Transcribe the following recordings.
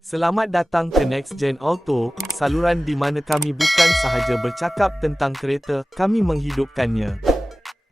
Selamat datang ke Next Gen Auto, saluran di mana kami bukan sahaja bercakap tentang kereta, kami menghidupkannya.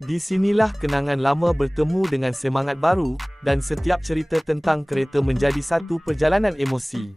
Di sinilah kenangan lama bertemu dengan semangat baru, dan setiap cerita tentang kereta menjadi satu perjalanan emosi.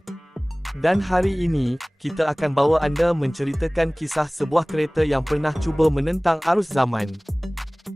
Dan hari ini, kita akan bawa anda menceritakan kisah sebuah kereta yang pernah cuba menentang arus zaman.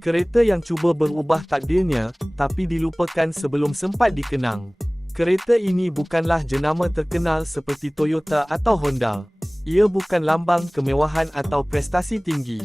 Kereta yang cuba berubah takdirnya, tapi dilupakan sebelum sempat dikenang. Kereta ini bukanlah jenama terkenal seperti Toyota atau Honda. Ia bukan lambang kemewahan atau prestasi tinggi.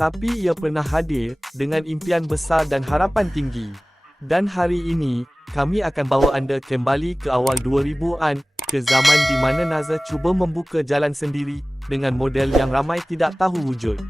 Tapi ia pernah hadir, dengan impian besar dan harapan tinggi. Dan hari ini, kami akan bawa anda kembali ke awal 2000-an, ke zaman di mana Naza cuba membuka jalan sendiri, dengan model yang ramai tidak tahu wujud.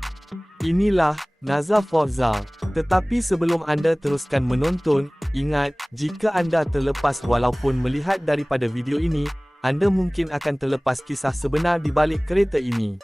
Inilah, Naza Forza. Tetapi sebelum anda teruskan menonton, ingat, jika anda terlepas walaupun melihat daripada video ini, anda mungkin akan terlepas kisah sebenar di balik kereta ini.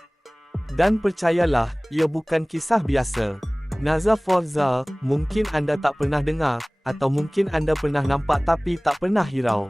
Dan percayalah, ia bukan kisah biasa. Naza Forza, mungkin anda tak pernah dengar, atau mungkin anda pernah nampak tapi tak pernah hirau.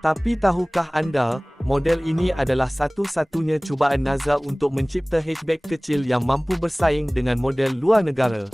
Tapi tahukah anda, model ini adalah satu-satunya cubaan Naza untuk mencipta hatchback kecil yang mampu bersaing dengan model luar negara.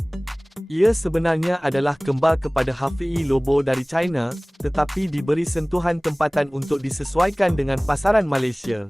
Ia sebenarnya adalah kembar kepada HFI Lobo dari China, tetapi diberi sentuhan tempatan untuk disesuaikan dengan pasaran Malaysia.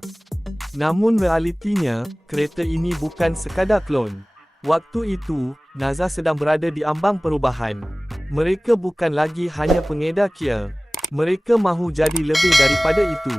Namun realitinya, kereta ini bukan sekadar klon. Waktu itu, Naza sedang berada di ambang perubahan. Mereka bukan lagi hanya pengedar Kia. Mereka mahu jadi lebih daripada itu.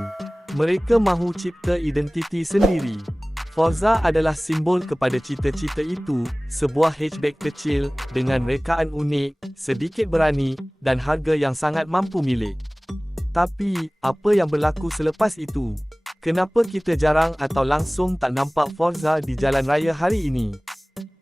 Mereka mahu cipta identiti sendiri. Forza adalah simbol kepada cita-cita itu, sebuah hatchback kecil, dengan rekaan unik, sedikit berani, dan harga yang sangat mampu milik. Tapi, apa yang berlaku selepas itu? Kenapa kita jarang atau langsung tak nampak Forza di jalan raya hari ini?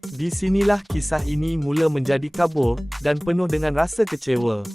Di sinilah kisah ini mula menjadi kabur, dan penuh dengan rasa kecewa.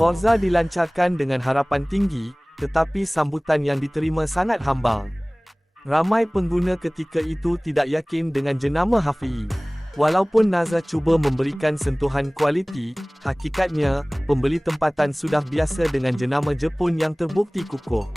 Forza dilancarkan dengan harapan tinggi, tetapi sambutan yang diterima sangat hambal. Ramai pengguna ketika itu tidak yakin dengan jenama Hafi'i. Walaupun Naza cuba memberikan sentuhan kualiti, hakikatnya, pembeli tempatan sudah biasa dengan jenama Jepun yang terbukti kukuh.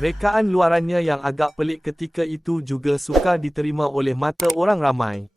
Rekaan luarannya yang agak pelik ketika itu juga sukar diterima oleh mata orang ramai.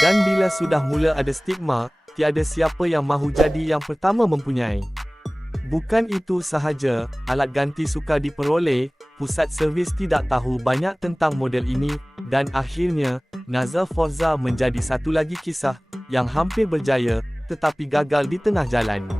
Dan bila sudah mula ada stigma, tiada siapa yang mahu jadi yang pertama mempunyai. Bukan itu sahaja, alat ganti sukar diperoleh, pusat servis tidak tahu banyak tentang model ini, dan akhirnya, Naza Forza menjadi satu lagi kisah, yang hampir berjaya, tetapi gagal di tengah jalan.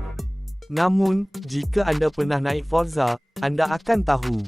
Namun, jika anda pernah naik Forza, anda akan tahu.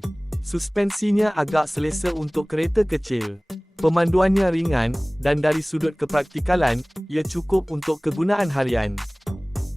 Suspensinya agak selesa untuk kereta kecil. Pemanduannya ringan, dan dari sudut kepraktikalan, ia cukup untuk kegunaan harian.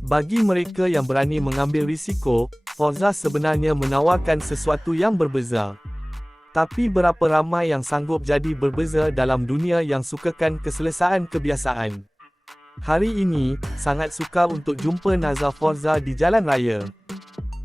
Bagi mereka yang berani mengambil risiko, Forza sebenarnya menawarkan sesuatu yang berbeza. Tapi berapa ramai yang sanggup jadi berbeza dalam dunia yang sukakan keselesaan kebiasaan? Hari ini, sangat sukar untuk jumpa Naza Forza di jalan raya.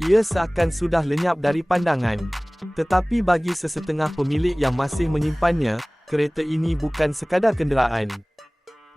Ia seakan sudah lenyap dari pandangan. Tetapi bagi sesetengah pemilik yang masih menyimpannya, kereta ini bukan sekadar kenderaan.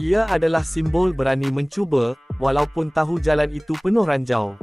Ia adalah simbol berani mencuba, walaupun tahu jalan itu penuh ranjau.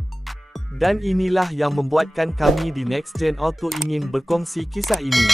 Dan inilah yang membuatkan kami di Next Gen Auto ingin berkongsi kisah ini.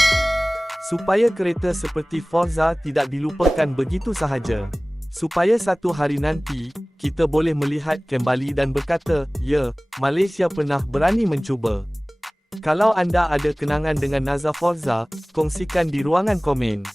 Supaya kereta seperti Forza tidak dilupakan begitu sahaja. Supaya satu hari nanti, kita boleh melihat kembali dan berkata, ya, Malaysia pernah berani mencuba. Kalau anda ada kenangan dengan Naza Forza, kongsikan di ruangan komen.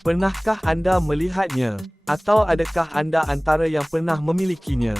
Pernahkah anda melihatnya? Atau adakah anda antara yang pernah memilikinya?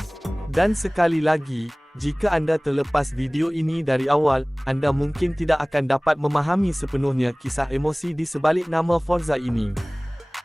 Dan sekali lagi, jika anda terlepas video ini dari awal, anda mungkin tidak akan dapat memahami sepenuhnya kisah emosi di sebalik nama Forza ini.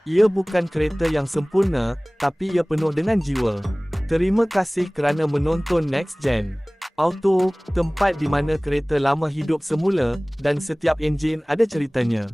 Ia bukan kereta yang sempurna, tapi ia penuh dengan jiwa. Terima kasih kerana menonton Next Gen. Auto, tempat di mana kereta lama hidup semula, dan setiap enjin ada ceritanya.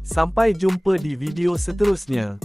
Sampai jumpa di video seterusnya.